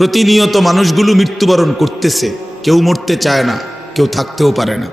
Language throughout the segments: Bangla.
প্রতিনিয়ত মানুষগুলো মৃত্যুবরণ করতেছে। কেউ মরতে চায় না, কেউ থাকতেও পারে না।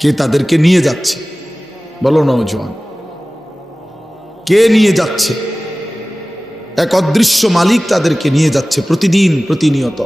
কে তাদেরকে নিয়ে যাচ্ছে? বলো নৌজওয়ান কে নিয়ে যাচ্ছে? এক অদৃশ্য মালিক তাদেরকে নিয়ে যাচ্ছে প্রতিদিন, প্রতিনিয়ত।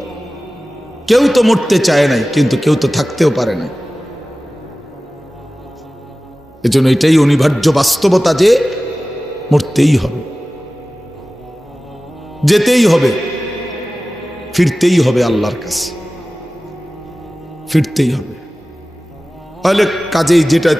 কেউ তো মরতে চায় নাই, কিন্তু কেউ তো থাকতেও পারে না এজন্য এটাই অনিবার্য বাস্তবতা যে মরতেই হবে। যেতেই হবে। ফিরতেই হবে আল্লাহর কাছে। ফিরতেই হবে। তাহলে কাজেই যেটা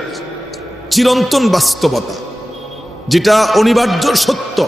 চিরন্তন বাস্তবতা, যেটা অনিবার্য সত্য,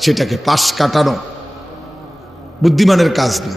সেটাকে পাশ কাটানো বুদ্ধিমানের কাজ না।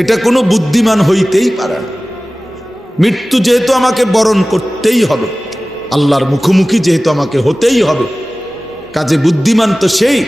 এটা কোনো বুদ্ধিমান হইতেই পারে না। মৃত্যু যেহেতু আমাকে বরণ করতেই হবে, আল্লাহর মুখোমুখি যেহেতু আমাকে হতেই হবে, কাজে বুদ্ধিমান তো সেই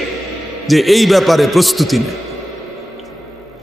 যে এই ব্যাপারে প্রস্তুতি নেয়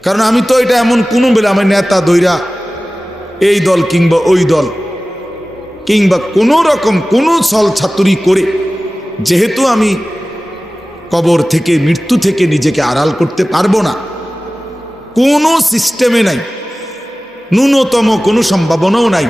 কারণ আমি তো এটা এমন কোনো বেলা আমার নেতা দৈরা এই দল কিংবা ওই দল কিংবা কোনো রকম কোনো ছল ছাতুরি করে যেহেতু আমি কবর থেকে, মৃত্যু থেকে নিজেকে আড়াল করতে পারব না, কোনো সিস্টেমে নাই, ন্যূনতম কোনো সম্ভাবনাও নাই,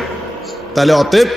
তাহলে অতএব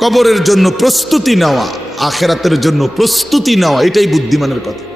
কবরের জন্য প্রস্তুতি নেওয়া, আখেরাতের জন্য প্রস্তুতি নেওয়া, এটাই বুদ্ধিমানের কথা।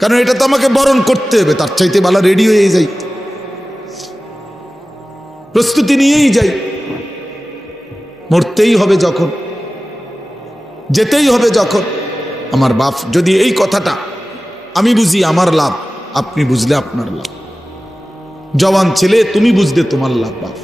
কারণ এটা তো আমাকে বরণ করতে হবে, তার চাইতে বালা রেডি হয়ে যাই। প্রস্তুতি নিয়েই যাই। মরতেই হবে যখন, যেতেই হবে যখন। আমার বাপ যদি এই কথাটা, আমি বুঝি আমার লাভ, আপনি বুঝলে আপনার লাভ। জওয়ান ছেলে, তুমি বুঝতে তোমার লাভ, বাপ।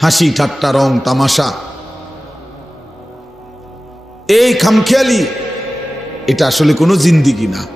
হাসি, ঠাট্টা, রং, তামাশা। এই খামখেয়ালি এটা আসলে কোনো জিন্দিগি না।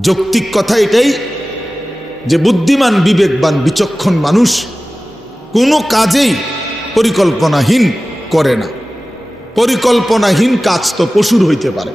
যৌক্তিক কথা এটাই যে বুদ্ধিমান, বিবেকবান, বিচক্ষণ মানুষ কোনো কাজেই পরিকল্পনাহীন করে না। পরিকল্পনাহীন কাজ তো পশুর হইতে পারে।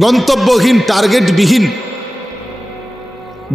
গন্তব্যহীন, টার্গেটবিহীন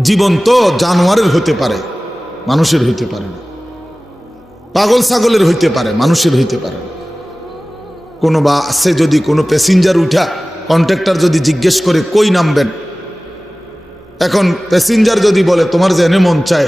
জীবন তো জানোয়ারের হতে পারে, মানুষের হইতে পারে না। পাগল ছাগলের হইতে পারে, মানুষের হইতে পারে না। কোনো বা আছে যদি কোনো প্যাসেঞ্জার উঠা কন্ট্রাক্টর যদি জিজ্ঞেস করে, কই নামবেন? এখন প্যাসেঞ্জার যদি বলে, তোমার জেনে মন চায়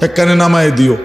একখানে নামায় দিও।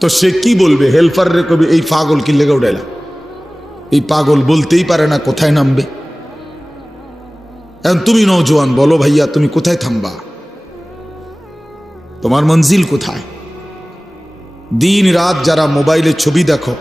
তো সে কি বলবে? হেল্পার রে কবি, এই পাগল কি লেগে উঠাইলা? এই পাগল বলতেই পারে না কোথায় নামবে। এখন তুমি নৌজওয়ান বলো ভাইয়া, তুমি কোথায় থামবা? তোমার মঞ্জিল কোথায়? দিন রাত যারা মোবাইলে ছবি দেখো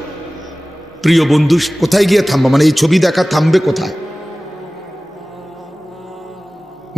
প্রিয় বন্ধু, কোথায় গিয়ে থামবা? মানে এই ছবি দেখা থামবে কোথায়?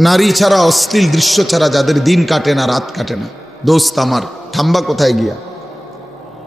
নারী ছাড়া অশ্লীল দৃশ্য ছাড়া যাদের দিন কাটে না, রাত কাটে না। দোস্ত আমার, থামবা কোথায় গিয়া?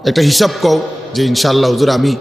একটা হিসাব কও যে ইনশাল্লাহ হুজুর, আমি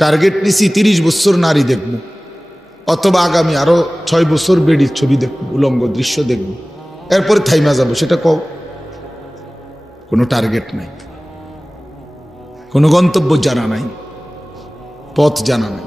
টার্গেট নিছি তিরিশ বছর নারী দেখব, অথবা আগামী আরও ছয় বছর বেডির ছবি দেখব, উলঙ্গ দৃশ্য দেখব, এরপরে থাইমা যাব, সেটা কও। কোনো টার্গেট নাই, কোনো গন্তব্য জানা নাই। পথ জানা নাই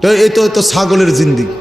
তো এ তো ছাগলের জিন্দিগি।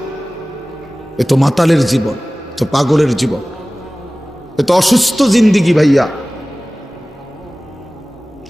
এ তো মাতালের জীবন তো পাগলের জীবন। এ তো অসুস্থ জিন্দিগি ভাইয়া।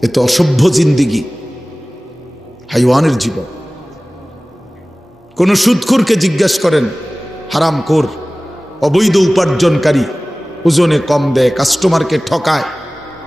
এ তো অসভ্য জিন্দিগি, হাইওয়ানের জীবন। কোন সুদখোরকে জিজ্ঞেস করেন, হারাম কোর অবৈধ উপার্জনকারী, ওজনে কম দেয় কাস্টমারকে ঠকায়,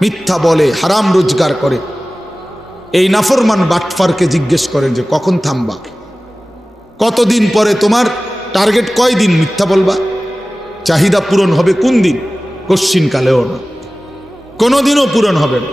মিথ্যা বলে, হারাম রোজগার করে। এই নাফরমান বাটফারকে জিজ্ঞেস করেন যে, কখন থামবা? কতদিন পরে তোমার টার্গেট কয় দিন মিথ্যা বলবা? চাহিদা পূরণ হবে কোন দিন? কশ্চিন কালেও না। কোনোদিনও পূরণ হবে না।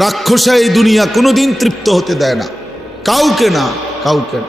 রাক্ষসা এই দুনিয়া কোনোদিন তৃপ্ত হতে দেয় না। কাউকে না কাউকে না।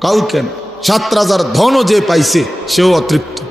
কাউকে না। সাত রাজার ধনও যে পাইছে, সেও অতৃপ্ত।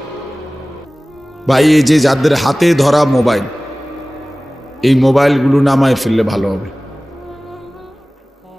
ভাই, এই যে যাদের হাতে ধরা মোবাইল এই মোবাইলগুলো নামায় ফেললে ভালো হবে।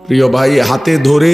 প্রিয় ভাই, হাতে ধরে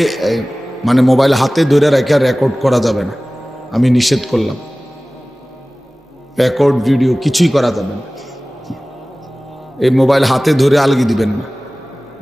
মানে মোবাইল হাতে ধরে রেখে রেকর্ড করা যাবে না। আমি নিষেধ করলাম। রেকর্ড ভিডিও কিছুই করা যাবে না। এই মোবাইল হাতে ধরে আলগি দিবেন না।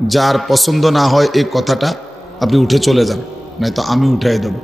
যার পছন্দ না হয় এই কথাটা আপনি উঠে চলে যান, নয়তো আমি উঠাই দেব।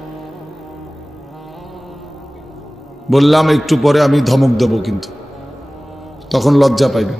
বললাম, একটু পরে আমি ধমক দেব কিন্তু। তখন লজ্জা পাইবেন।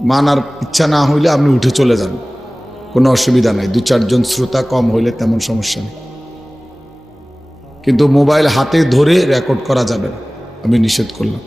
মানার ইচ্ছা না হইলে আপনি উঠে চলে যান। কোনো অসুবিধা নাই। দু চারজন শ্রোতা কম হইলে তেমন সমস্যা নেই। কিন্তু মোবাইল হাতে ধরে রেকর্ড করা যাবে না। আমি নিষেধ করলাম।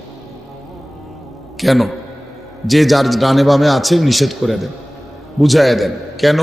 কেন? যে যার ডানে বামে আছে নিষেধ করে দেন। বুঝাইয়া দেন। কেন?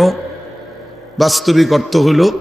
বাস্তবিক অর্থ হলো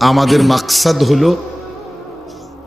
আমাদের মাকসাদ হলো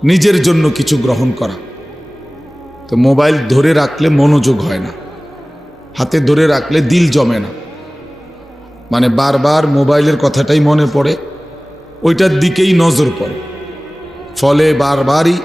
নিজের জন্য কিছু গ্রহণ করা। তো মোবাইল ধরে রাখলে মনোযোগ হয় না। হাতে ধরে রাখলে দিল জমে না। মানে বারবার মোবাইলের কথাটাই মনে পড়ে, ওইটার দিকেই নজর পড়ে। ফলে বারবারই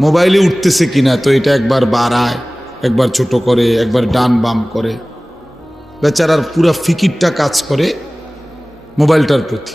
মোবাইলে উঠতেছে কিনা তো এটা একবার বাড়ায়, একবার ছোট করে, একবার ডান বাম করে। বেচারার পুরা ফিকিরটা কাজ করে মোবাইলটার প্রতি।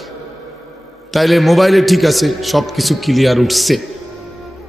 তাইলে মোবাইলে ঠিক আছে সব কিছু ক্লিয়ার উঠছে।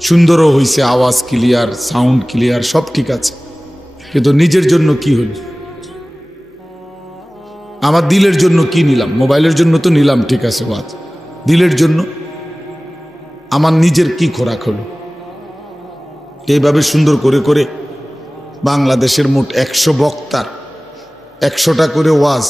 সুন্দরও হইছে, আওয়াজ ক্লিয়ার সাউন্ড ক্লিয়ার সব ঠিক আছে। কিন্তু নিজের জন্য কি হইল আমার দিলের জন্য কি নিলাম? মোবাইলের জন্য তো নিলাম, ঠিক আছে ওয়াজ দিলের জন্য আমার নিজের কি খোরাক হলো? এইভাবে সুন্দর করে করে বাংলাদেশের মোট একশো বক্তার, একশোটা করে ওয়াজ,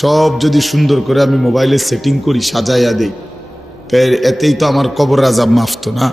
সব যদি সুন্দর করে আমি মোবাইলে সেটিং করি, সাজাইয়া দেই তাই এতেই তো আমার কবর আজাব মাফতো না?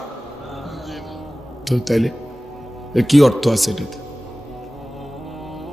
তো তাইলে কি অর্থ আছে এটাতে?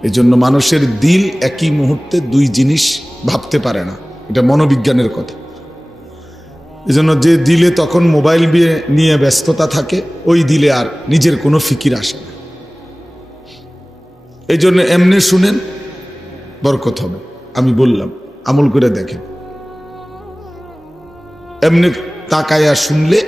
এই জন্য মানুষের দিল একই মুহূর্তে দুই জিনিস ভাবতে পারে না। এটা মনোবিজ্ঞানের কথা। এই জন্য যে দিলে তখন মোবাইল নিয়ে নিয়ে ব্যস্ততা থাকে, ওই দিলে আর নিজের কোনো ফিকির আসে না। এই জন্য এমনি শুনেন, বরকত হবে। আমি বললাম, আমল করে দেখেন। এমনি তাকায়া শুনলে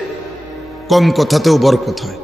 কম কথাতেও বরকত হয়।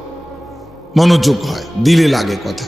মনোযোগ হয়, দিলে লাগে কথা।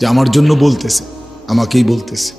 যে আমার জন্য বলতেছে, আমাকেই বলতেছে।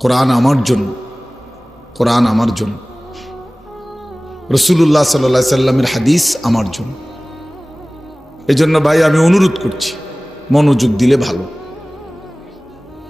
কোরআন আমার জন্য, কোরআন আমার জন্য। রসুল্লাহ সাল্লা সাল্লামের হাদিস আমার জন্য। এই জন্য ভাই আমি অনুরোধ করছি, মনোযোগ দিলে ভালো।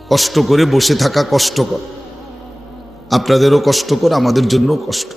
কষ্ট করে বসে থাকা কষ্টকর। আপনাদেরও কষ্টকর আমাদের জন্য কষ্ট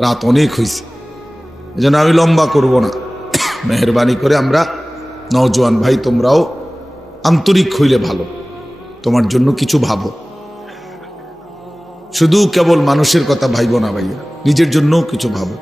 রাত অনেক হয়েছে এই আমি লম্বা করব না। মেহরবানি করে আমরা নওজোয়ান ভাই তোমরাও আন্তরিক হইলে ভালো। তোমার জন্য কিছু ভাবো। শুধু কেবল মানুষের কথা ভাইব না ভাইয়া, নিজের জন্যও কিছু ভাবো।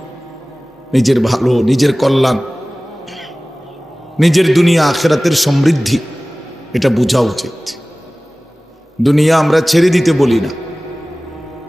নিজের ভালো, নিজের কল্যাণ, নিজের দুনিয়া আখেরাতের সমৃদ্ধি, এটা বোঝা উচিত। দুনিয়া আমরা ছেড়ে দিতে বলি না,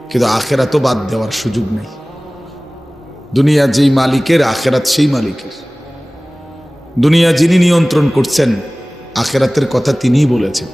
কিন্তু আখেরাতও বাদ দেওয়ার সুযোগ নেই। দুনিয়া যেই মালিকের, আখেরাত সেই মালিকের। দুনিয়া যিনি নিয়ন্ত্রণ করছেন আখেরাতের কথা তিনিই বলেছেন।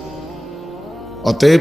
অতএব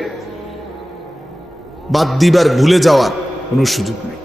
বাদ দিবার ভুলে যাওয়ার কোনো সুযোগ নেই।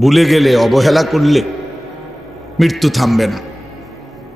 ভুলে গেলে, অবহেলা করলে মৃত্যু থামবে না।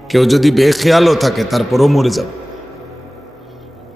কেউ যদি বেখেয়ালও থাকে, তারপরও মরে যাবে।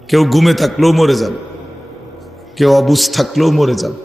কেউ ঘুমে থাকলেও মরে যাবে। কেউ অবুজ থাকলেও মরে যাবে।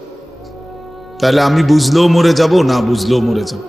তাহলে আমি বুঝলেও মরে যাব, না বুঝলেও মরে যাব।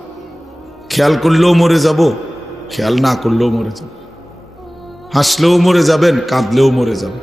খেয়াল করলেও মরে যাব, খেয়াল না করলেও মরে যাব। হাসলেও মরে যাবেন, কাঁদলেও মরে যাবেন।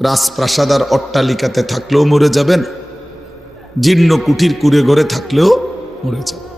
রাজপ্রাসাদার অট্টালিকাতে থাকলেও মরে যাবেন, জীর্ণ কুটির কুড়ে ঘরে থাকলেও মরে যাবেন।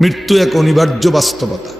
মৃত্যু এক অনিবার্য বাস্তবতা।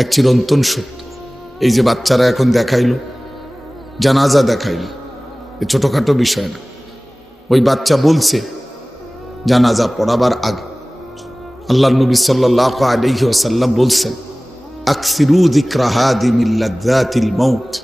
এক চিরন্তন সত্য। এই যে বাচ্চারা এখন দেখাইল, জানাজা দেখাইল, এ ছোটখাটো বিষয় না। ওই বাচ্চা বলছে, জানাজা পড়াবার আগে। আল্লাহ নবী সাল্লাহ আলহি ওসাল্লাম বলছেন আকসিরু মৌত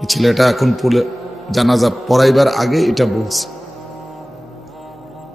এই ছেলেটা এখন পড়ে জানাজা পড়াইবার আগে এটা বলছে।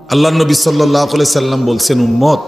আল্লাহ নবী সাল্লাহ সাল্লাম বলছেন, উম্মত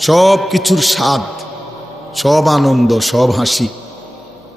সব কিছুর স্বাদ, সব আনন্দ, সব হাসি,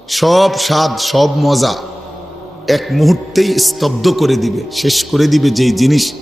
সব স্বাদ, সব মজা এক মুহূর্তেই স্তব্ধ করে দিবে, শেষ করে দিবে যেই জিনিস,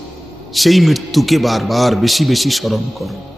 সেই মৃত্যুকে বারবার বেশি বেশি স্মরণ করো।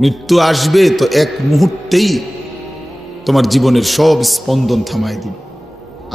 মৃত্যু আসবে তো এক মুহূর্তেই তোমার জীবনের সব স্পন্দন থামাই দিবে।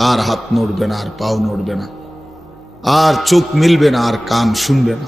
আর হাত নড়বে না, আর পাও নড়বে না, আর চোখ মিলবে না, আর কান শুনবে না,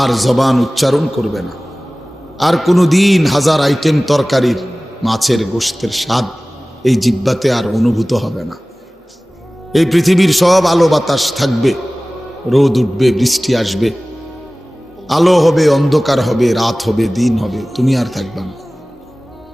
আর জবান উচ্চারণ করবে না। আর কোনো দিন হাজার আইটেম তরকারির মাছের গোষ্ঠের স্বাদ এই জিব্বাতে আর অনুভূত হবে না। এই পৃথিবীর সব আলো বাতাস থাকবে, রোদ উঠবে, বৃষ্টি আসবে আলো হবে, অন্ধকার হবে, রাত হবে, দিন হবে, তুমি আর থাকবে না।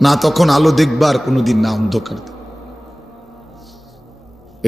না, তখন আলো দেখবা আর কোনোদিন না অন্ধকার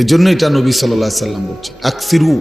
এই জন্য এটা নবী সাল্লাহ সাল্লাম বলছে আকসিরু,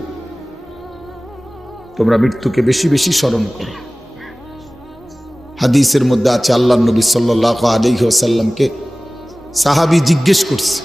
তোমরা মৃত্যুকে বেশি বেশি স্মরণ করো। হাদিসের মধ্যে আছে আল্লাহ নবী সাল্লাহ আলহি আসাল্লামকে সাহাবি জিজ্ঞেস করছে,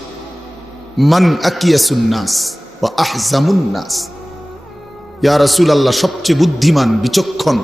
মান আকিয়াসুন্নাস ও আহজামুন্নাস ইয়া রাসুল আল্লাহ সবচেয়ে বুদ্ধিমান, বিচক্ষণ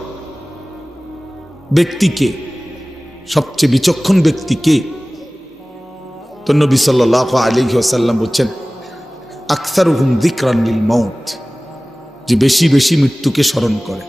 ব্যক্তিকে সবচেয়ে বিচক্ষণ ব্যক্তি কে? তো নবী সাল্লাহ আলহি আসাল্লাম বলছেন আখতার হুম দিকরান্নিল মৌত যে বেশি বেশি মৃত্যুকে স্মরণ করে।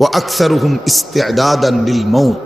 ও আখতার হুম ইস্তেদাদিল মৌত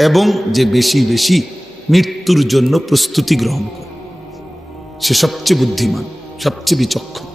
এবং যে বেশি বেশি মৃত্যুর জন্য প্রস্তুতি গ্রহণ করে। সে সবচেয়ে বুদ্ধিমান, সবচেয়ে বিচক্ষণ।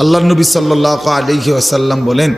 আল্লাহ নবী সাল্লাহ আলহি আসাল্লাম বলেন,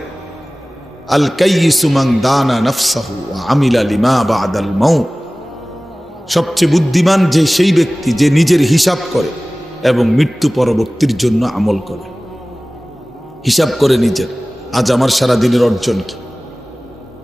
আল কাইসুমাং দানা নফসাহু আমিল আলিমা বা আদাল মৌ সবচেয়ে বুদ্ধিমান যে সেই ব্যক্তি যে নিজের হিসাব করে এবং মৃত্যু পরবর্তীর জন্য আমল করে। হিসাব করে নিজের। আজ আমার সারা দিনের অর্জন কি?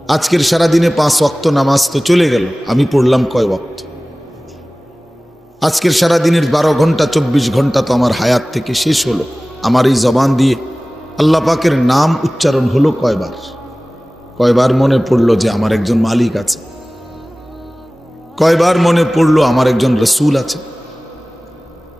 আজকের সারা দিনে পাঁচ ওয়াক্ত নামাজ তো চলে গেল, আমি পড়লাম কয় ওয়াক্ত? আজকের সারা দিনের বারো ঘণ্টা, চব্বিশ ঘণ্টা তো আমার হায়াত থেকে শেষ হলো। আমার এই জবান দিয়ে আল্লাহ পাকের নাম উচ্চারণ হলো কয়বার? কয়বার মনে পড়ল যে আমার একজন মালিক আছে? কয়বার মনে পড়ল আমার একজন রসুল আছে?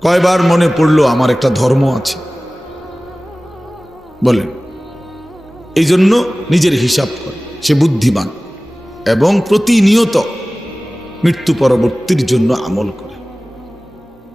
কয়বার মনে পড়ল আমার একটা ধর্ম আছে? বলেন, এই জন্য নিজের হিসাব করে, সে বুদ্ধিমান এবং প্রতিনিয়ত মৃত্যু পরবর্তীর জন্য আমল করে।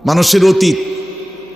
মানুষের অতীত,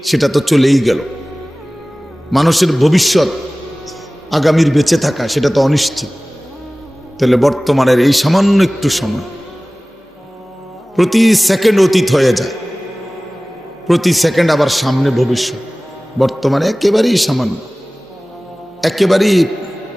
সেটা তো চলেই গেল। মানুষের ভবিষ্যৎ আগামীর বেঁচে থাকা, সেটা তো অনিশ্চিত। তাহলে বর্তমানের এই সামান্য একটু সময়, প্রতি সেকেন্ড অতীত হয়ে যায়, প্রতি সেকেন্ড আবার সামনে ভবিষ্যৎ। বর্তমানে একেবারেই সামান্য, একেবারেই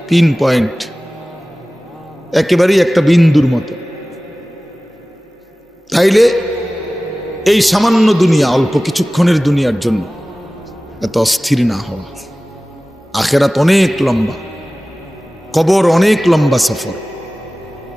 পিন পয়েন্ট, একেবারেই একটা বিন্দুর মতো। তাইলে এই সামান্য দুনিয়া, অল্প কিছুক্ষণের দুনিয়ার জন্য এত অস্থির না হওয়া। আখেরাত অনেক লম্বা। কবর অনেক লম্বা সফর।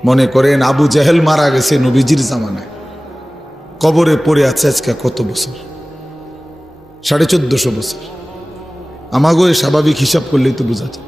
মনে করেন আবু জাহেল মারা গেছে নবীজির জামানায়। কবরে পড়ে আছে আজকে কত বছর? সাড়ে চোদ্দশো বছর। আমাগো স্বাভাবিক হিসাব করলেই তো বোঝা যায়।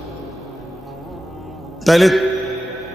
তাইলে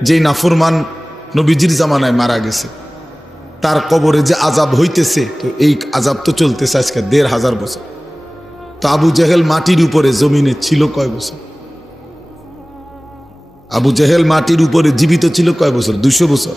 যেই নাফরমান নবীজির জামানায় মারা গেছে, তার কবরে যে আজাব হইতেছে, তো এই আজাব তো চলতেছে আজকে দেড় হাজার বছর। তো আবু জেহেল মাটির উপরে জমিনে ছিল কয় বছর? আবু জেহেল মাটির উপরে জীবিত ছিল কয় বছর? দুশো বছর।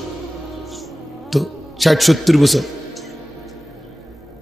তো ষাট, সত্তর বছর।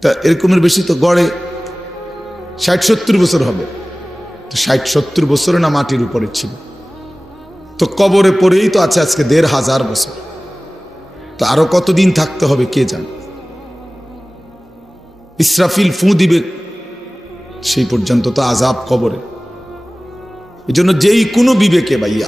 তা এরকমের বেশি তো গড়ে ষাট, সত্তর বছর হবে। তো ষাট, সত্তর বছর না মাটির উপরে ছিল। তো কবরে পড়েই তো আছে আজকে দেড় হাজার বছর। তো আরও কতদিন থাকতে হবে কে জানে? ইসরাফিল ফু দিবে সেই পর্যন্ত তো আজাব কবরে। এই জন্য যেই কোনো বিবেকে ভাইয়া,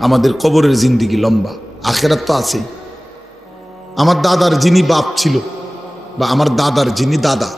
আমাদের কবরের জিন্দিগি লম্বা, আখেরাত তো আছেই। আমার দাদার যিনি বাপ ছিল, বা আমার দাদার যিনি দাদা,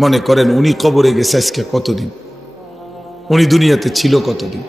মনে করেন উনি কবরে গেছে আজকে কতদিন? উনি দুনিয়াতে ছিল কতদিন?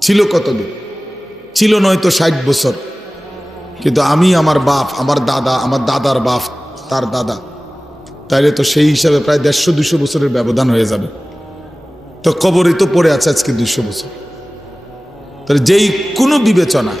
ছিল কতদিন? ছিল নয়তো ষাট বছর। কিন্তু আমি, আমার বাপ, আমার দাদা, আমার দাদার বাপ, তার দাদা তাইলে তো সেই হিসাবে প্রায় দেড়শো দুশো বছরের ব্যবধান হয়ে যাবে। তো কবরে তো পড়ে আছে আজকে দুশো বছর। তাহলে যেই কোনো বিবেচনা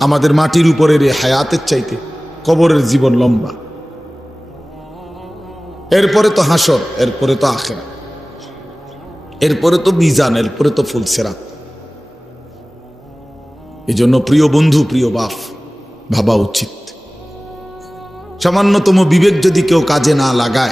আমাদের মাটির উপরের এই হায়াতের চাইতে কবরের জীবন লম্বা। এরপরে তো হাসর, এরপরে তো আখেরা, এরপরে তো মিজান, এরপরে তো ফুলসেরাত। এই জন্য প্রিয় বন্ধু, প্রিয় বাপ, ভাবা উচিত। সামান্যতম বিবেক যদি কেউ কাজে না লাগায়,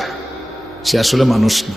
সে আসলে মানুষ না।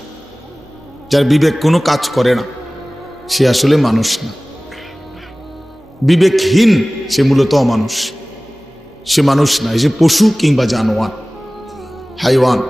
যার বিবেক কোনো কাজ করে না, সে আসলে মানুষ না। বিবেকহীন, সে মূলত অমানুষ। সে মানুষ না সে পশু কিংবা জানোয়ার, হাইওয়ান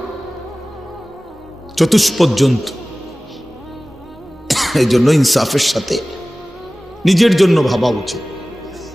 চতুষ্পদ জন্তু এই জন্য ইনসাফের সাথে নিজের জন্য ভাবা উচিত।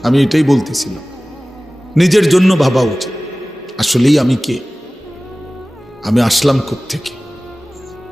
আমি এটাই বলতেছিলাম। নিজের জন্য ভাবা উচিত। আসলেই আমি কে? আমি আসলাম থেকে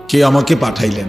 কে আমাকে পাঠাইলেন?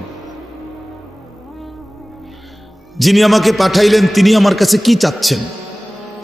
যিনি আমাকে পাঠাইলেন, তিনি আমার কাছে কি চাচ্ছেন?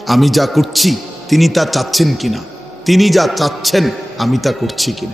আমি যা করছি, তিনি তা চাচ্ছেন কিনা? তিনি যা চাচ্ছেন, আমি তা করছি কিনা?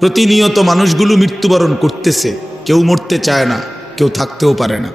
প্রতিনিয়ত মানুষগুলো মৃত্যুবরণ করতেছে। কেউ মরতে চায় না, কেউ থাকতেও পারে না।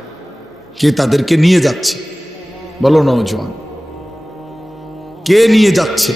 কে তাদেরকে নিয়ে যাচ্ছে? বলো নৌজওয়ান কে নিয়ে যাচ্ছে?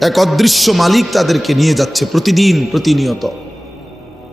এক অদৃশ্য মালিক তাদেরকে নিয়ে যাচ্ছে প্রতিদিন প্রতিনিয়ত।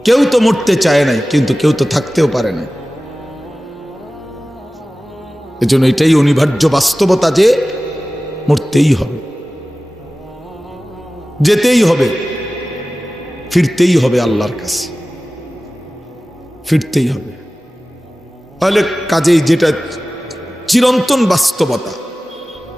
কেউ তো মরতে চায় নাই, কিন্তু কেউ তো থাকতেও পারে না এজন্য এটাই অনিবার্য বাস্তবতা যে মরতেই হবে। যেতেই হবে, ফিরতেই হবে আল্লাহর কাছে। ফিরতেই হবে। তাহলে কাজেই যেটা চিরন্তন বাস্তবতা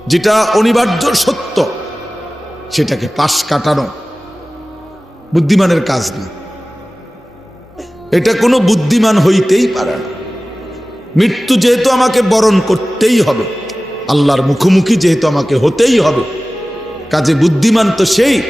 যেটা অনিবার্য সত্য, সেটাকে পাশ কাটানো বুদ্ধিমানের কাজ না। এটা কোনো বুদ্ধিমান হইতেই পারে না। মৃত্যু যেহেতু আমাকে বরণ করতেই হবে, আল্লাহর মুখোমুখি যেহেতু আমাকে হতেই হবে, কাজে বুদ্ধিমান তো সেই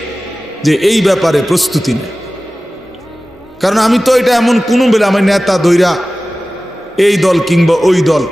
যে এই ব্যাপারে প্রস্তুতি নেয়। কারণ আমি তো এটা এমন কোনো বেলা আমার নেতা দৈরা এই দল কিংবা ওই দল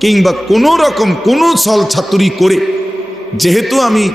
কিংবা কোনো রকম কোনো ছল ছাতুরি করে যেহেতু আমি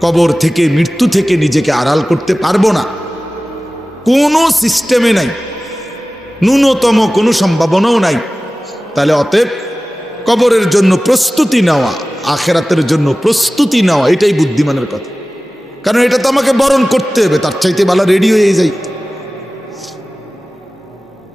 কবর থেকে, মৃত্যু থেকে নিজেকে আড়াল করতে পারব না, কোনো সিস্টেমে নাই, ন্যূনতম কোনো সম্ভাবনাও নাই, তাহলে অতএব কবরের জন্য প্রস্তুতি নেওয়া, আখেরাতের জন্য প্রস্তুতি নেওয়া, এটাই বুদ্ধিমানের কথা। কারণ এটা তো আমাকে বরণ করতে হবে, তার চাইতে বালা রেডি হয়ে যাই।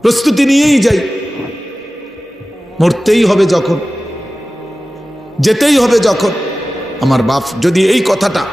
প্রস্তুতি নিয়েই যাই। মরতেই হবে যখন, যেতেই হবে যখন। আমার বাপ, যদি এই কথাটা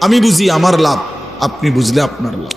আমি বুঝি আমার লাভ, আপনি বুঝলে আপনার লাভ।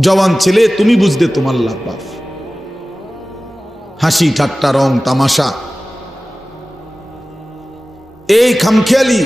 জওয়ান ছেলে, তুমি বুঝতে তোমার লাভ, বাপ। হাসি, ঠাট্টা, রং, তামাশা। এই খামখেয়ালি,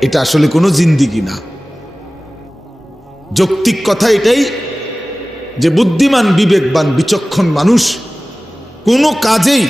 এটা আসলে কোনো জিন্দিগি না। যৌক্তিক কথা এটাই যে বুদ্ধিমান, বিবেকবান, বিচক্ষণ মানুষ কোনো কাজেই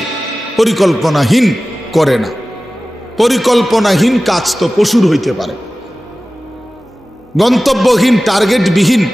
পরিকল্পনাহীন করে না। পরিকল্পনাহীন কাজ তো পশুর হইতে পারে। গন্তব্যহীন, টার্গেটবিহীন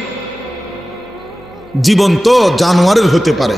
জীবন তো জানোয়ারের হতে পারে,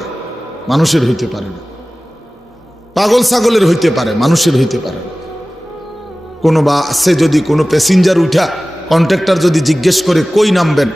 মানুষের হইতে পারে না। পাগল ছাগলের হইতে পারে, মানুষের হইতে পারে না। কোনো বা আছে যদি কোনো প্যাসেঞ্জার উঠা কন্ট্রাক্টর যদি জিজ্ঞেস করে কই নামবেন?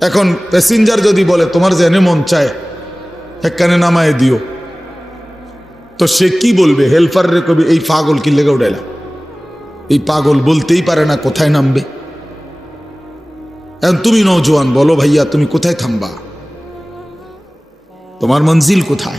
এখন প্যাসেঞ্জার যদি বলে, তোমার জেনে মন চায় একখানে নামায় দিও। তো সে কি বলবে? হেল্পার রে কবি, এই পাগল কি লেগে উঠাইলা এই পাগল বলতেই পারে না কোথায় নামবে। এখন তুমি নৌজোয়ান বলো ভাইয়া, তুমি কোথায় থামবা? তোমার মঞ্জিল কোথায়?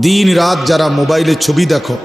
দিন রাত যারা মোবাইলে ছবি দেখো,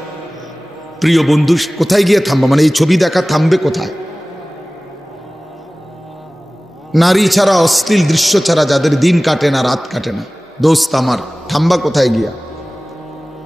প্রিয় বন্ধু, কোথায় গিয়ে থামবা? মানে এই ছবি দেখা থামবে কোথায়? নারী ছাড়া অশ্লীল দৃশ্য ছাড়া যাদের দিন কাটে না, রাত কাটে না। দোস্ত আমার, থামবা কোথায় গিয়া?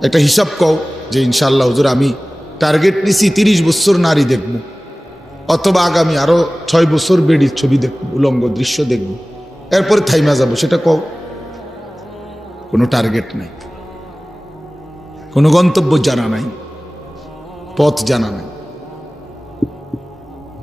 একটা হিসাব কও যে ইনশাল্লাহ হুজুর আমি টার্গেট নিছি তিরিশ বছর নারী দেখব, অথবা আগামী আরও ছয় বছর বেডির ছবি দেখব, উলঙ্গ দৃশ্য দেখব, এরপরে থাইমা যাব, সেটা কও। কোনো টার্গেট নাই, কোনো গন্তব্য জানা নাই, পথ জানা নাই।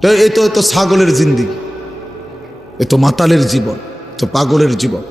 তো এই তো তো ছাগলের জিন্দিগি, এ তো মাতালের জীবন তো পাগলের জীবন।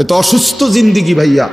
এ তো অসুস্থ জিন্দিগি ভাইয়া।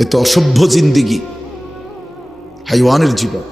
এ তো অসভ্য জিন্দিগি। হাইওয়ানের জীবন।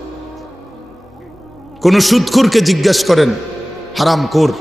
কোন সুদখুরকে জিজ্ঞাসা করেন, হারাম কোর,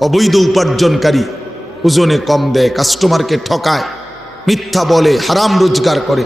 অবৈধ উপার্জনকারী, ওজনে কম দেয়, কাস্টমারকে ঠকায়, মিথ্যা বলে, হারাম রোজগার করে।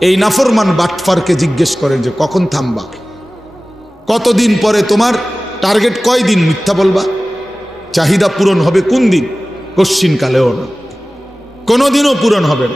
এই নাফরমান বাটফারকে জিজ্ঞেস করেন যে, কখন থামবা? কতদিন পরে তোমার টার্গেট কয় দিন মিথ্যা বলবা? চাহিদা পূরণ হবে কোন দিন? কশ্চিন কালেও না। কোনোদিনও পূরণ হবে না।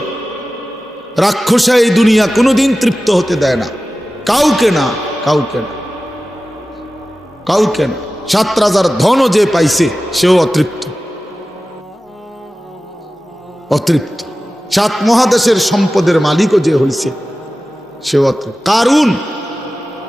রাক্ষসা এই দুনিয়া কোনোদিন তৃপ্ত হতে দেয় না। কাউকে না কাউকে না। কাউকে না। সাত রাজার ধনও যে পাইছে, সেও অতৃপ্ত। অতৃপ্ত। সাত মহাদেশের সম্পদের মালিকও যে হইছে, সেও অতৃপ্ত। কারুন?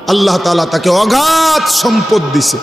আল্লাহ তালা তাকে অগাধ সম্পদ দিছে।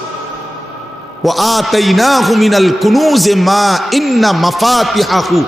মিনাল কুনুজে মা ইন্না মাফাতিহাহু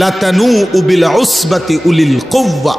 লাতানু উবিল উসবাতি উলিল কৌবা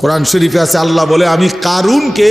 কোরআন শরীফে আছে, আল্লাহ বলে, আমি কারুনকে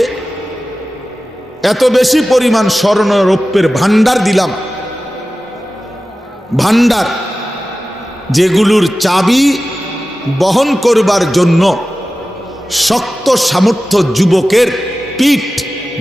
এত বেশি পরিমাণ স্বর্ণ রৌপ্যের ভান্ডার দিলাম। ভান্ডার যেগুলোর চাবি বহন করবার জন্য শক্ত সামর্থ্য যুবকের পিঠ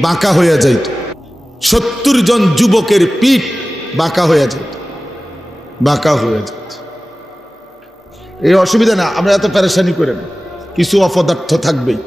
বাঁকা হইয়া যাইত। সত্তর জন যুবকের পিঠ বাঁকা হইয়া যাইত বাঁকা হয়ে যেত। এই অসুবিধা না, আমরা এত প্যারেশানি করে না কিছু অপদার্থ থাকবেই।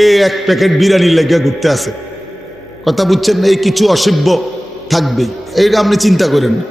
এই এক প্যাকেট বিরিয়ানি লেগে ঘুরতে আছে। কথা বুঝছেন না, এই কিছু অসভ্য থাকবেই। এইটা আপনি চিন্তা করেন না।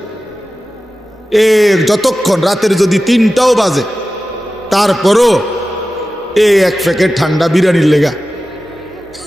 এ যতক্ষণ রাতের যদি তিনটাও বাজে, তারপরও এই এক প্যাকেট ঠান্ডা বিরিয়ানির লেগা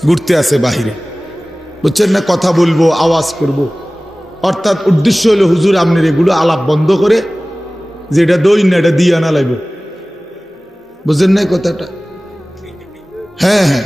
ঘুরতে আছে বাহিরে। বুঝছেন না? কথা বলব, আওয়াজ করব। অর্থাৎ উদ্দেশ্য হলো, হুজুর, আপনার এগুলো আলাপ বন্ধ করে যে এটা দই না, এটা দিয়ে আনা লাগবে। বুঝলেন না কথাটা? হ্যাঁ হ্যাঁ।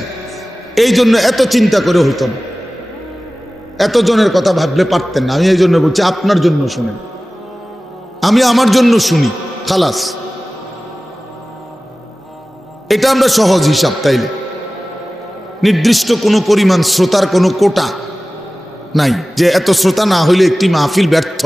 এই জন্য এত চিন্তা করে হইতো না। এত জনের কথা ভাবলে পারতেন না। আমি এই জন্য বলছি, আপনার জন্য শুনেন। আমি আমার জন্য শুনি, খালাস। এটা আমরা সহজ হিসাব, তাইলে। নির্দিষ্ট কোনো পরিমাণ শ্রোতার কোনো কোটা নাই যে এত শ্রোতা না হইলে একটি মাহফিল ব্যর্থ।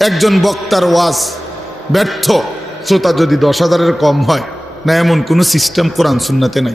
একজন বক্তার ওয়াজ ব্যর্থ। শ্রোতা যদি দশ হাজারের কম হয়, না এমন কোনো সিস্টেম কোরআন সুন্নাতে নাই।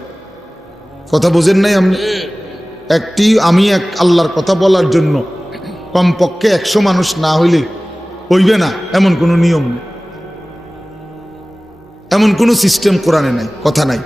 কথা বোঝেন নাই আপনি? একটি, আমি এক আল্লাহর কথা বলার জন্য কমপক্ষে একশো মানুষ না হইলে হইবে না, এমন কোনো নিয়ম নেই। এমন কোনো সিস্টেম কোরআনে নাই, কথা নাই।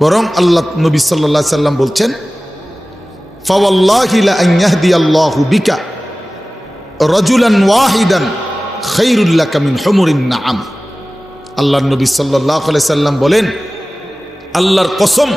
বরং আল্লাহ নবী সাল্লাহ সাল্লাম বলছেন বিকা রাজুলান ওয়াহিদান খাইরুল লাকা মিন হুমুরিন নাআম। আল্লাহর নবী আলাইহি সাল্লাম বলেন, আল্লাহর কসম,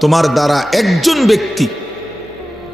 তোমার দ্বারা একজন ব্যক্তি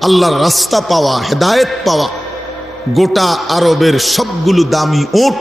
আল্লাহর রাস্তা পাওয়া, হেদায়েত পাওয়া, গোটা আরবের সবগুলো দামি ওট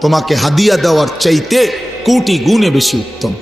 তোমাকে হাদিয়া দেওয়ার চাইতে কোটি গুণে বেশি উত্তম।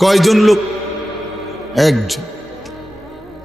কয়জন লোক? একজন।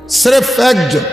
স্রেফ একজন।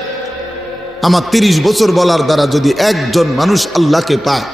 আমার তিরিশ বছর বলার দ্বারা যদি একজন মানুষ আল্লাহকে পায়,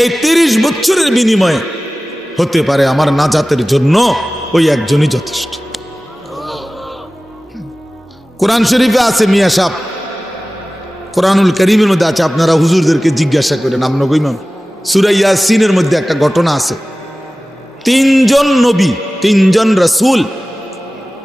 এই তিরিশ বছরের বিনিময়ে হতে পারে আমার নাজাতের জন্য ওই একজনই যথেষ্ট। কোরআন শরীফে আছে মিয়া সাহ। কোরআনুল করিমের মধ্যে আছে, আপনারা হুজুরদেরকে জিজ্ঞাসা করেন আপনার ইমাম। সুরাইয়া সিনের মধ্যে একটা ঘটনা আছে। তিনজন নবী তিনজন রসুল,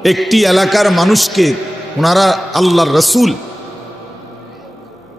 একটি এলাকার মানুষকে, ওনারা আল্লাহর রসুল।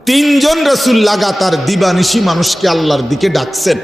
তিনজন রসুল লাগাতার দিবানিশি মানুষকে আল্লাহর দিকে ডাকছেন।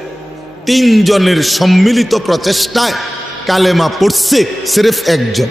তিনজনের সম্মিলিত প্রচেষ্টায় কালেমা পড়ছে সিরেফ একজন।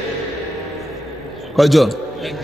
কয়জন?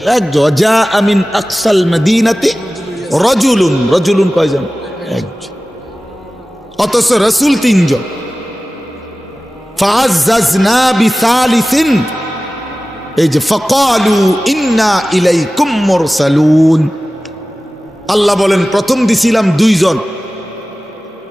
একজন। যা আমিন আকসাল মদিনাতে রজুলুন। রজুলুন কয়জন? একজন। অথচ রসুল তিনজন। এই যে ফকালু ইন্না ইলাইকুম মুরসালুন। আল্লাহ বলেন, প্রথম দিছিলাম দুইজন,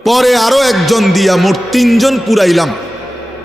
পরে আরও একজন দিয়া মোট তিনজন পুরাইলাম।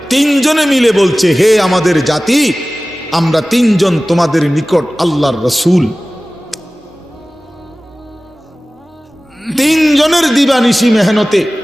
তিনজনে মিলে বলছে, হে আমাদের জাতি, আমরা তিনজন তোমাদের নিকট আল্লাহর রসুল। তিনজনের দিবানিশি মেহনতে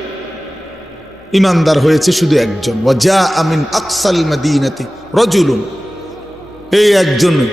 ইমানদার হয়েছে শুধু একজন। ওয়াজা আমিন আকসাল রজুলুন। এই একজন,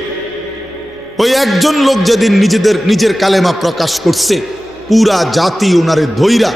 ওই একজন লোক যেদিন নিজেদের, নিজের কালেমা প্রকাশ করছে, পুরা জাতি ওনারে ধৈরা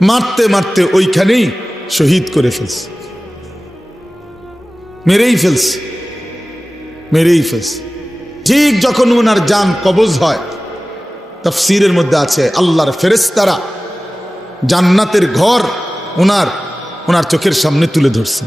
মারতে মারতে ওইখানেই শহীদ করে ফেলছে। মেরেই ফেলছে মেরেই ফেলছে। ঠিক যখন ওনার যান কবজ হয়, তফসিরের মধ্যে আছে, আল্লাহর ফেরেস্তারা জান্নাতের ঘর ওনার ওনার চোখের সামনে তুলে ধরছে।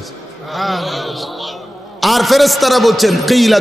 আর ফেরেস্তারা বলছেন কেইলা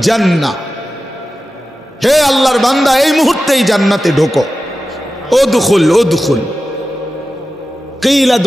জান্না হে আল্লাহর বান্দা, এই মুহূর্তেই জান্নাতে ঢোকো। ও দুখুল ও দুখুল। কেইলা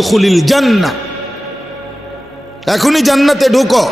জান্না এখনই জান্নাতে ঢুকো।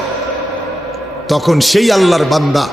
তখন সেই আল্লাহর বান্দা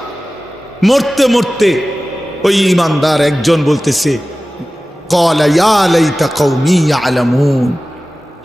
মরতে মরতে ওই ইমানদার একজন বলতেছে কলা ইয়ালামুন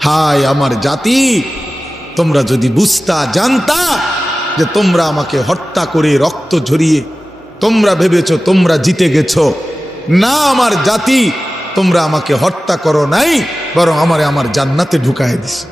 হায় আমার জাতি, তোমরা যদি বুঝতা, জানতা যে তোমরা আমাকে হত্যা করে রক্ত ঝরিয়ে, তোমরা ভেবেছো তোমরা জিতে গেছো। না আমার জাতি, তোমরা আমাকে হত্যা করো নাই, বরং আমারে আমার জান্নাতে ঢুকায় দিস।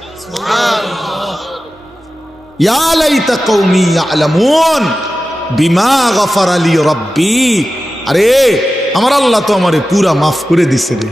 বিমা গফার আলী রব্বি। আরে আমার আল্লাহ তো আমারে পুরা মাফ করে দিছে রে।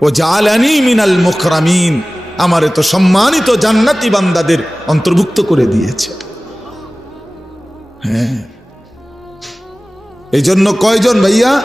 ও জালানি মিনাল মুখরামিন আমারে তো সম্মানিত জান্নাতি বান্দাদের অন্তর্ভুক্ত করে দিয়েছে। হ্যাঁ। এই জন্য কয়জন ভাইয়া?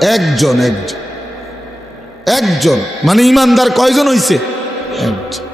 একজন একজন। একজন। মানে ইমানদার কয়জন হইছে? একজন।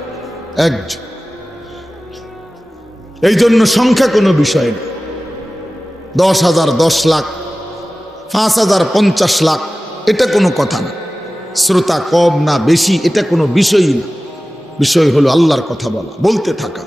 একজন। এই জন্য সংখ্যা কোনো বিষয় না। দশ হাজার দশ লাখ পাঁচ হাজার পঞ্চাশ লাখ। এটা কোনো কথা না। শ্রোতা কম না বেশি, এটা কোনো বিষয়ই না। বিষয় হলো আল্লাহর কথা বলা, বলতে থাকা।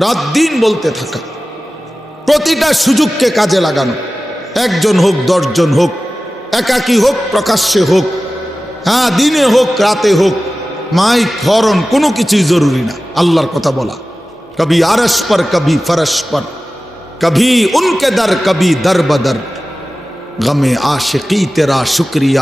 রাত দিন বলতে থাকা। প্রতিটা সুযোগকে কাজে লাগানো। একজন হোক, দশজন হোক, একাকী হোক, প্রকাশ্যে হোক হ্যাঁ দিনে হোক, রাতে হোক, মাইক, হরণ, কোনো কিছুই জরুরি না, আল্লাহর কথা বলা। কবি আরস পর, কবি ফরস পর, কবি উনকে দর, কবি দর বদর غم عاشقی تیرا شکریہ،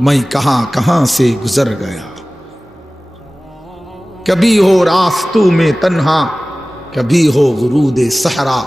میں کہاں کہاں سے گزر گیا۔ کبھی ہو راستوں میں تنہا، کبھی ہو غرود صحرا۔ سہرا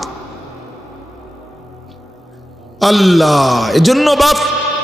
اللہ یہ جو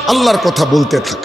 اللہ کتھا بولتے تھا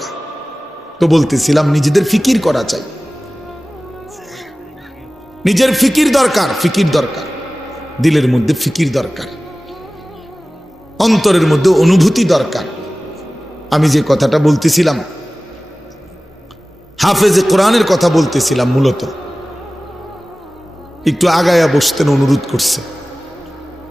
تو بولتے سیل فکر کرا چاہیے۔ نجر فکر درکار فکر درکار دلیر مد فکر درکار অন্তরের মধ্যে অনুভূতি দরকার। আমি যে কথাটা বলতেছিলাম, হাফেজে কোরআনের কথা বলতেছিলাম মূলত। একটু আগায়া বসতেন, অনুরোধ করছে।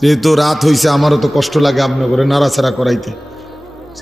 যেহেতু রাত হয়েছে আমারও তো কষ্ট লাগে আপনার করে নাড়াচাড়া করাইতে।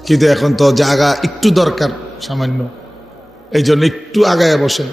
কিন্তু এখন তো জায়গা একটু দরকার, সামান্য। এই জন্য একটু আগায়া বসেন।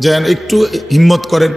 যেন একটু হিম্মত করেন।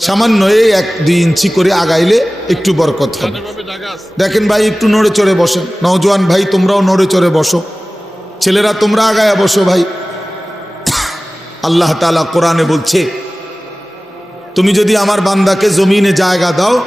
সামান্য এই এক দুই ইঞ্চি করে আগাইলে একটু বরকত হবে। দেখেন ভাই, একটু নড়ে চড়ে বসেন। নওজোয়ান ভাই, তোমরাও নড়ে চড়ে বসো। ছেলেরা, তোমরা আগায় বসো ভাই। আল্লাহ তালা কোরআনে বলছে, তুমি যদি আমার বান্দাকে জমিনে জায়গা দাও,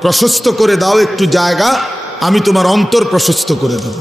প্রশস্ত করে দাও, একটু জায়গা, আমি তোমার অন্তর প্রশস্ত করে দেব।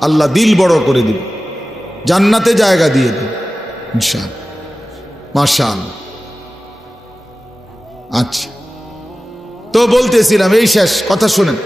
আল্লাহ দিল বড় করে দিবে। জান্নাতে জায়গা দিয়ে দেবে। ইনশাআল্লাহ। মাশাআল্লাহ। আচ্ছা। তো বলতেছিলাম, এই শেষ, কথা শোনেন।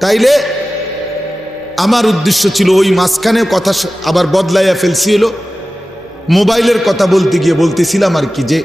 তাইলে আমার উদ্দেশ্য ছিল ওই মাঝখানে কথা আবার বদলাইয়া ফেলছি হলো। মোবাইলের কথা বলতে গিয়ে বলতেছিলাম আর কি যে,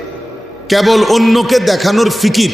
কেবল অন্যকে দেখানোর ফিকির,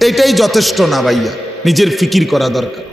এটাই যথেষ্ট না ভাইয়া, নিজের ফিকির করা দরকার।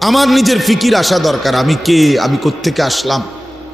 আমার নিজের ফিকির আসা দরকার, আমি কে, আমি কোত্থেকে আসলাম?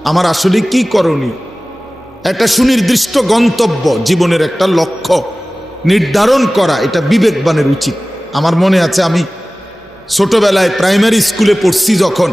আমার আসলে কি করণীয়? একটা সুনির্দিষ্ট গন্তব্য, জীবনের একটা লক্ষ্য নির্ধারণ করা, এটা বিবেকবানের উচিত। আমার মনে আছে, আমি ছোটবেলায় প্রাইমারি স্কুলে পড়ছি যখন।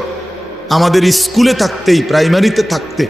আমাদের স্কুলে থাকতেই, প্রাইমারিতে থাকতে,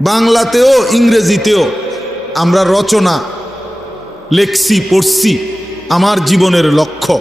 বাংলাতেও, ইংরেজিতেও আমরা রচনা লেখছি, পড়ছি, আমার জীবনের লক্ষ্য।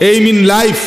এইম মিন লাইফ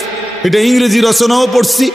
এটা ইংরেজি রচনাও পড়ছি,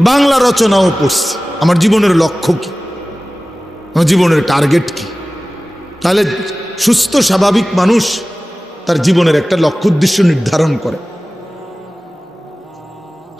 বাংলা রচনাও পড়ছি। আমার জীবনের লক্ষ্য কি? আমার জীবনের টার্গেট কি? তাহলে সুস্থ, স্বাভাবিক মানুষ তার জীবনের একটা লক্ষ্য, উদ্দেশ্য নির্ধারণ করে।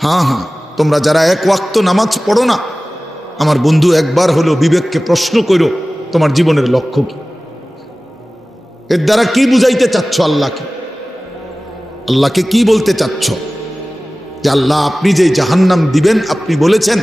হ্যাঁ হ্যাঁ তোমরা যারা এক ওয়াক্ত নামাজ পড়ো না, আমার বন্ধু একবার হলো বিবেককে প্রশ্ন করো, তোমার জীবনের লক্ষ্য কি? এর দ্বারা কি বুঝাইতে চাচ্ছ আল্লাহকে? আল্লাহকে কি বলতে চাচ্ছ? যে আল্লাহ, আপনি যে জাহান্নাম দিবেন, আপনি বলেছেন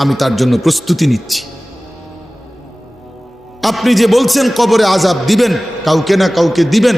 আমি তার জন্য প্রস্তুতি নিচ্ছি। আপনি যে বলছেন কবরে আজাব দিবেন, কাউকে না কাউকে দিবেন,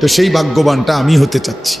তো সেই ভাগ্যবানটা আমি হতে চাচ্ছি।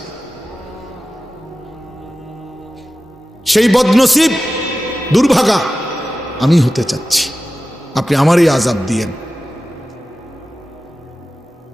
সেই বদনসিব, দুর্ভাগা, আমি হতে চাচ্ছি। আপনি আমারই আজাব দিয়েন।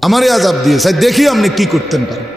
আমারই আজাব দিয়ে, স্যার, দেখি আপনি কি করতেন পারেন।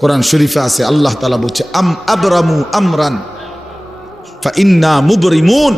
কোরআন শরীফে আছে, আল্লাহ তালা বলছে, আম আবরামু আমরান। ইন্না মুবরিমুন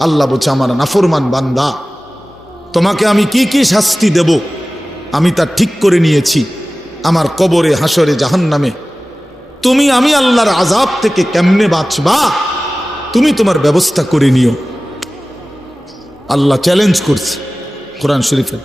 আল্লাহ বলছে, আমার নাফরমান বান্দা, তোমাকে আমি কি কি শাস্তি দেব? আমি তা ঠিক করে নিয়েছি, আমার কবরে, হাসরে, জাহান্নামে। তুমি আমি আল্লাহর আজাব থেকে কেমনে বাঁচবা? তুমি তোমার ব্যবস্থা করে নিও। আল্লাহ চ্যালেঞ্জ করছে কোরআন শরীফের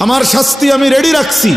আমার শাস্তি আমি রেডি রাখছি।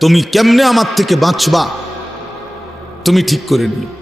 তুমি কেমনে আমার থেকে বাঁচবা? তুমি ঠিক করে নিও।